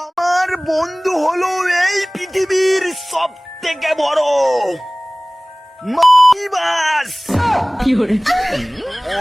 আমার বন্ধু হলো এই পৃথিবীর সব থেকে বড় মাইবাস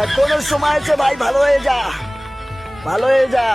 এখনও সময় আছে ভাই ভালো হয়ে যা ভালো হয়ে যা।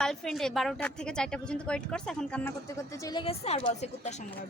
গার্লফ্রেন্ড বারোটার থেকে চারটা পর্যন্ত ওয়েট করছে এখন কান্না করতে করতে চলে গেছে আর বলছে কুত্তার সঙ্গে আমার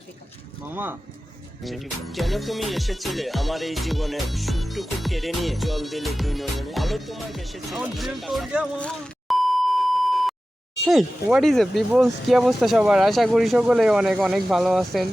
মামা কেন তুমি এসেছিলে আমার এই জীবনে? সুখটুকু কেড়ে নিয়ে জল দিলে দুই নয়নে ভালো তোমায় এসেছিলে hey what is a peoples কী অবস্থা সবার? আশা করি সকলে অনেক অনেক ভালো আছেন।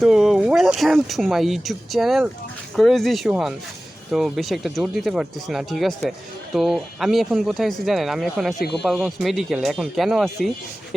তো welcome to my YouTube channel crazy Suhan তো বেশি একটা জোর দিতে পারতেছি না ঠিক আছে? তো আমি এখন কোথায় আছি জানেন? আমি এখন আছি গোপালগঞ্জ মেডিকেলে এখন কেন আছি?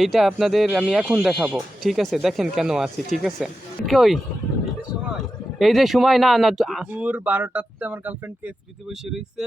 এইটা আপনাদের আমি এখন দেখাবো ঠিক আছে? দেখেন কেন আছি ঠিক আছে? কই? এই যে সময় না না বারোটাতে আমার গার্লফ্রেন্ডকে বসে রয়েছে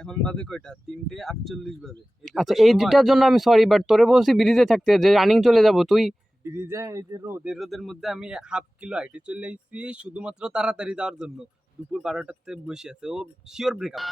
এখন বাজে কয়টা? তিনটে আটচল্লিশ বাজে। আচ্ছা এই দুটার জন্য আমি সরি বাট তোরে বলছি ব্রিজে থাকতে যে রানিং চলে যাব তুই ব্রিজে এই যে রোদ এই রোদের মধ্যে আমি হাফ কিলো হাইটে চলে আসছি শুধুমাত্র তাড়াতাড়ি যাওয়ার জন্য। দুপুর বারোটাতে বসে আছে। ও শিওর ব্রেকআপ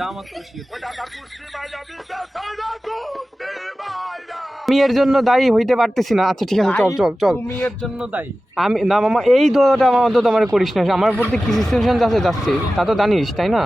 যা মাত্র শিওর আমি এর জন্য দায়ী হইতে পারতেছি না। আচ্ছা ঠিক আছে চল চল চল। তুমি এর জন্য দায়ী। আমি না মামা এই দোয়াটা আমার অন্তত আমার করিস না। আমার প্রতি কি সিচুয়েশন যাচ্ছে যাচ্ছে। তা তো জানিস তাই না?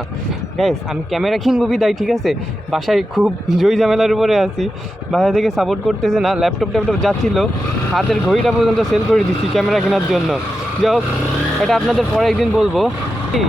গ্যাস আমি ক্যামেরা কিনবো বিদায় ঠিক আছে? বাসায় খুব জয় ঝামেলার উপরে আছি। বাইরে থেকে সাপোর্ট করতেছে না ল্যাপটপ ট্যাপটপ যাচ্ছিল হাতের ঘড়িটা পর্যন্ত সেল করে দিচ্ছি ক্যামেরা কেনার জন্য। যাই হোক এটা আপনাদের পরে একদিন বলব। কি?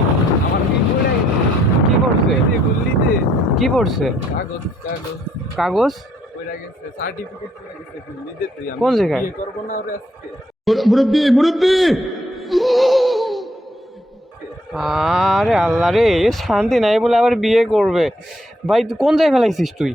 আমার কি পড়ে কি পড়ছে? কি পড়ছে? কাগজ কাগজ। কাগজ? পড়ে গেছে সার্টিফিকেট পড়ে গেছে গুল্লিতে তুই কোন জায়গায়? বিয়ে করব না ওরে আজকে। আরে আল্লাহ রে শান্তি নাই বলে আবার বিয়ে করবে। ভাই তুই কোন জায়গায় ফেলাইছিস তুই?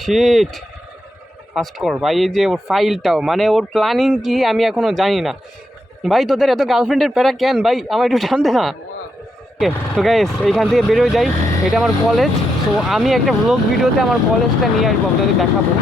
শিট ফাস্ট কর ভাই এই যে ওর ফাইলটাও মানে ওর প্ল্যানিং কি আমি এখনও জানি না। ভাই তোদের এত গার্লফ্রেন্ডের প্যারা কেন? ভাই আমার একটু টানতে না। তো গ্যাস এইখান থেকে বেরোয় যাই। এটা আমার কলেজ তো আমি একটা ব্লগ ভিডিওতে আমার কলেজটা নিয়ে আসব, আপনাদের দেখাবো।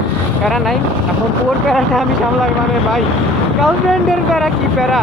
প্যারা নাই, এখন ওর প্যারাটা আমি সামলাই মানে ভাই গার্লফ্রেন্ডের প্যারা, কি প্যারা?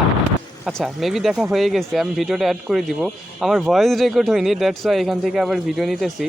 আচ্ছা মেবি দেখা হয়ে গেছে, আমি ভিডিওটা অ্যাড করে দিব। আমার ভয়েস রেকর্ড হয়নি দ্যাটস ওয়াই এখান থেকে আবার ভিডিও নিতেছি।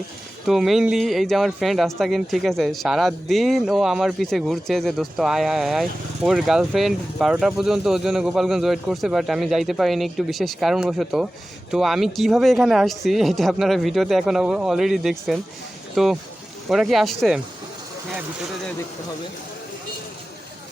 তো মেইনলি এই যে আমার ফ্রেন্ড আস্তাকিন ঠিক আছে? সারা দিন ও আমার পিছে ঘুরছে যে দোস্ত আয় আয় আয়। ওর গার্লফ্রেন্ড বারোটা পর্যন্ত ওর জন্য গোপালগঞ্জ ওয়েট করছে বাট আমি যাইতে পারিনি একটু বিশেষ কারণবশত। তো আমি কীভাবে এখানে আসছি এটা আপনারা ভিডিওতে এখন অলরেডি দেখছেন। তো ওরা কি আসছে? হ্যাঁ ভিতরে যাই দেখতে হবে।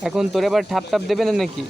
এখন তোর এবার ঠাপ টাপ দেবে না নাকি?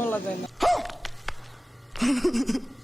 বলা যায় না।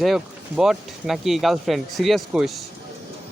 যাই হোক বট নাকি গার্লফ্রেন্ড সিরিয়াস কোয়েস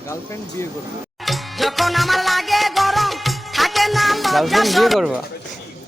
গার্লফ্রেন্ড বিয়ে করবে। গার্লফ্রেন্ড বিয়ে করবা?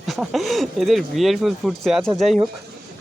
এদের বিয়ের ফুল ফুটছে। আচ্ছা যাই হোক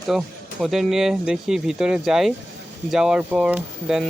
তো ওদের নিয়ে দেখি ভিতরে যাই। যাওয়ার পর দেন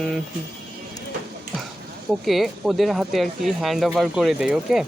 ওকে ওদের হাতে আর কি হ্যান্ড ওভার করে দেয় ওকে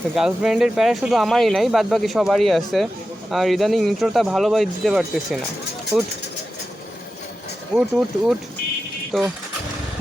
তো গার্লফ্রেন্ডের প্যারা শুধু আমারই নাই বাদ বাকি সবারই আছে। আর ইদানিং ইন্ট্রোটা ভালোভাবে দিতে পারতেছে না। উঠ। উঠ উঠ উঠ। তো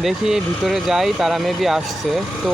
দেখি ভিতরে যাই, তারা মেবি আসছে। তো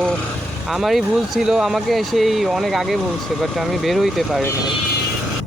আমারই ভুল ছিল, আমাকে সেই অনেক আগে বলছে বাট আমি বের হইতে পারিনি।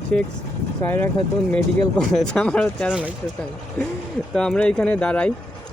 শেখ সায়রা খাতুন মেডিকেল কলেজ তেরো লাগতে চাই তো আমরা এখানে দাঁড়াই,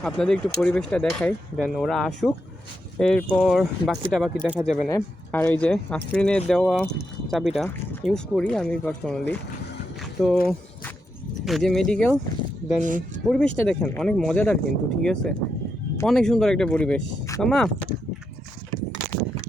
আপনাদের একটু পরিবেশটা দেখাই দেন ওরা আসুক। এরপর বাকিটা বাকি দেখা যাবে না। আর এই যে আফরিনের দেওয়া চাবিটা ইউজ করি আমি পার্সোনালি তো এই যে মেডিকেল দেন পরিবেশটা দেখেন অনেক মজাদার কিন্তু ঠিক আছে? অনেক সুন্দর একটা পরিবেশ।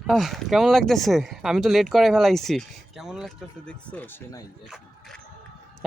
আহ কেমন লাগতেছে? আমি তো লেট করে ফেলাইছি। কেমন লাগতেছে দেখছ? সে নাই এখন।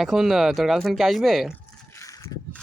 এখন তোর গার্লফ্রেন্ড কি আসবে?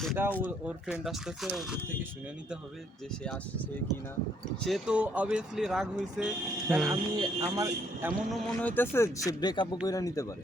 সেটা ওর- ওর ফ্রেন্ড আসতেছে ওদের থেকে শুনে নিতে হবে যে সে আসছে কি না সে তো অবভিয়াসলি রাগ হয়েছে আমি আমার এমনও মনে হইতেছে সে ব্রেকআপও করে নিতে পারে।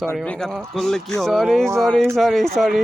সরি করলে কি সরি সরি সরি সরি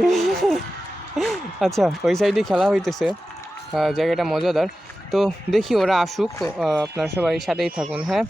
আচ্ছা ওই সাইডে খেলা হইতেছে। জায়গাটা মজাদার। তো দেখি ওরা আসুক আপনারা সবাই সাথেই থাকুন হ্যাঁ?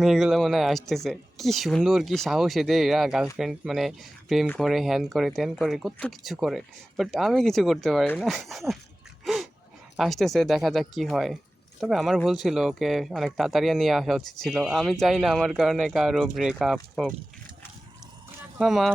মেয়েগুলো মনে হয় আসতেছে। কি সুন্দর কি সাহস এদের। এরা গার্লফ্রেন্ড মানে প্রেম করে হ্যান করে ত্যান করে কত কিছু করে। বাট আমি কিছু করতে পারি না। আসতেছে দেখা যাক কি হয়। তবে আমার ভুল ছিল ওকে অনেক তাড়াতাড়ি নিয়ে আসা উচিত ছিল। আমি চাই না আমার কারণে কারও ব্রেকআপ হোক। মামা।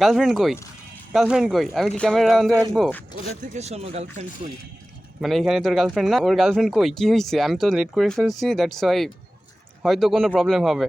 গার্লফ্রেন্ড কই? গার্লফ্রেন্ড কই? আমি কি ক্যামেরা অন রাখব? ওদের থেকে শোনো গার্লফ্রেন্ড কই? মানে এখানে তোর গার্লফ্রেন্ড না? ওর গার্লফ্রেন্ড কই? কি হয়েছে আমি তো লেট করে ফেলছি দ্যাটস ওয়াই হয়তো কোনো প্রবলেম হবে।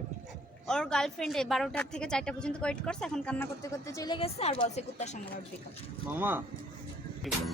ওর গার্লফ্রেন্ড বারোটার থেকে চারটা পর্যন্ত ওয়েট করছে এখন কান্না করতে করতে চলে গেছে আর বলছে কুত্তার সঙ্গে ব্রেকআপ মামা।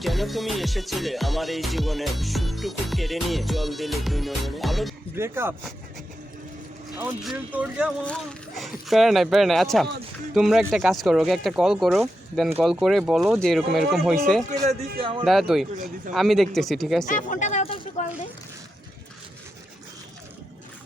কেন তুমি এসেছিলে আমার এই জীবনে সুখটুকু কেড়ে নিয়ে জল দিলে দুই নয়নে? ভালো ব্রেকআপ আমার দিল তোড় গিয়া মামা প্যারা নাই প্যারা নাই আচ্ছা তোমরা একটা কাজ করো ওকে একটা কল করো দেন কল করে বলো যে এরকম এরকম হয়েছে দাদা তুই আমি দেখতেছি ঠিক আছে? ফোনটা দাও তো একটু কল দে।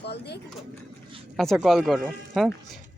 কল দিয়ে কি করব? আচ্ছা কল করো হ্যাঁ?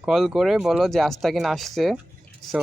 কল করে বলো যে আস্তাকিন আসছে। সো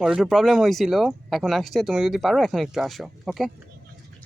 ওর একটু প্রবলেম হয়েছিল এখন আসছে তুমি যদি পারো এখন একটু আসো ওকে?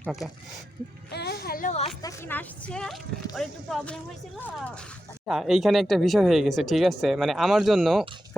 ওকে। হ্যালো আস্তা কি আসছে? ওর একটু প্রবলেম হয়েছিল হ্যাঁ এইখানে একটা বিষয় হয়ে গেছে, ঠিক আছে? মানে আমার জন্য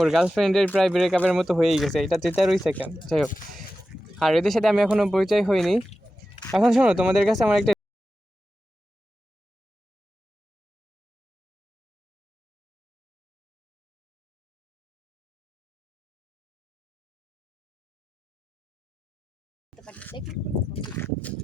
ওর গার্লফ্রেন্ডের প্রায় ব্রেকআপের মতো হয়েই গেছে, এটা তেতারই সেকেন্ড যাই হোক। আর এদের সাথে আমি এখনও পরিচয় হইনি। এখন শোনো, তোমাদের কাছে আমার একটা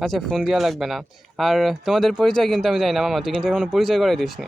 আচ্ছা ফোন দেওয়া লাগবে না। আর তোমাদের পরিচয় কিন্তু আমি জানি না, মামা, তুই কিন্তু এখনও পরিচয় করে দিস নি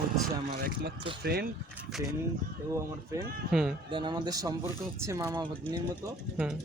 হচ্ছে আমার একমাত্র ফ্রেন্ড ফ্রেন্ড ও আমার ফ্রেন্ড হুম। দেন আমাদের সম্পর্ক হচ্ছে মামা ভাগ্নির মতো।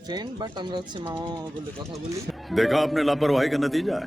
ফ্রেন্ড বাট আমরা হচ্ছে মামা মামা বলে কথা বলি। দেখা আপনার লাপরওয়াহি কা নতিজা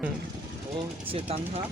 ও হচ্ছে তানহা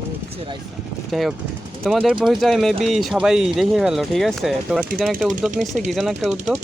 ও হচ্ছে রাইসা। যাই হোক তোমাদের পরিচয় মেবি সবাই দেখে ফেলো ঠিক আছে? তোমরা কি যেন একটা উদ্যোগ নিচ্ছে কি যেন একটা উদ্যোগ?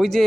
ওই যে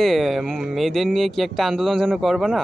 মেয়েদের নিয়ে কি একটা আন্দোলন যেন করবে না?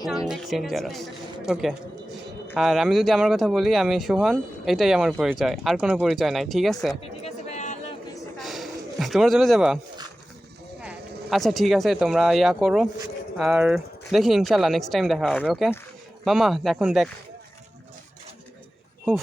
খুব ডেঞ্জারাস ওকে আর আমি যদি আমার কথা বলি আমি সোহান এটাই আমার পরিচয়। আর কোনো পরিচয় নাই ঠিক আছে? তোমরা চলে যাবা? আচ্ছা ঠিক আছে তোমরা ইয়া করো। আর দেখি ইনশাল্লাহ নেক্সট টাইম দেখা হবে ওকে মামা এখন দেখ। হুফ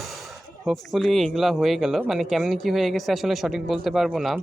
হোপফুলি এগুলা হয়ে গেল। মানে কেমনি কি হয়ে গেছে আসলে সঠিক বলতে পারব না।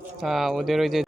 ওদের ওই যে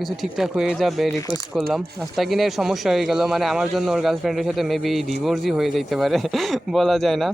কিছু ঠিকঠাক হয়ে যাবে রিকোয়েস্ট করলাম। আস্তাকিনের সমস্যা হয়ে গেল মানে আমার জন্য ওর গার্লফ্রেন্ডের সাথে মেবি ডিভোর্সই হয়ে যেতে পারে, বলা যায় না।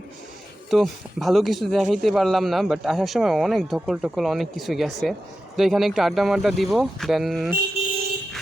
তো ভালো কিছু দেখাইতে পারলাম না বাট আসার সময় অনেক ধকল টকল অনেক কিছু গেছে। তো এখানে একটু আড্ডা মাড্ডা দিব দেন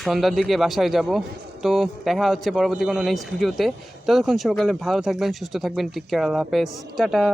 সন্ধ্যার দিকে বাসায় যাব। তো দেখা হচ্ছে পরবর্তী কোনো নেক্সট ভিডিওতে ততক্ষণ সকালে ভালো থাকবেন, সুস্থ থাকবেন টিক কেয়ার আল্লাহ হাফেজ। টাটা!